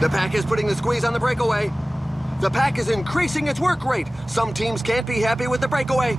The pack is putting the squeeze on the breakaway. The pack is increasing its work rate. Some teams can't be happy with the breakaway.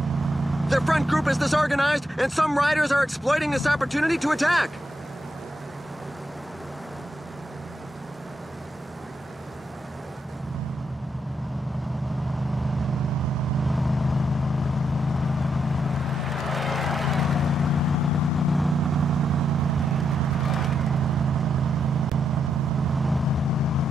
Their front group is disorganized, and some riders are exploiting this opportunity to attack.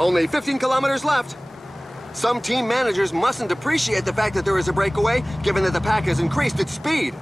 Only 15 kilometers left. Some team managers mustn't appreciate the fact that there is a breakaway, given that the pack has increased its speed.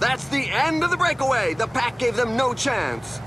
That's the end of the breakaway. The pack gave them no chance.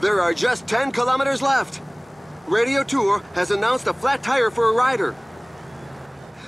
There are just 10 kilometers left. Radio Tour has announced a flat tire for a rider.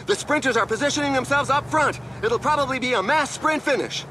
The sprinters are positioning themselves up front. It'll probably be a mass sprint finish.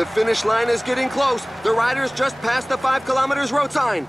The finish line is getting close. The riders just passed the five kilometers road sign.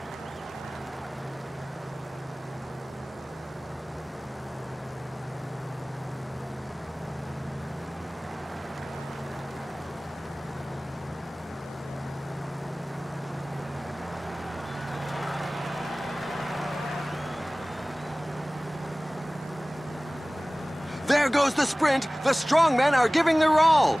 There goes the sprint. The strong men are giving their all.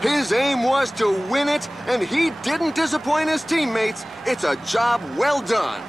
His aim was to win it, and he didn't disappoint his teammates. It's a job well done.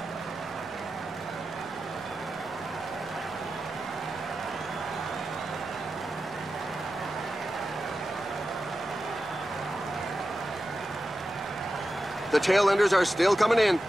The tail enders are still coming in.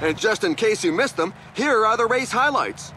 And just in case you missed them, here are the race highlights.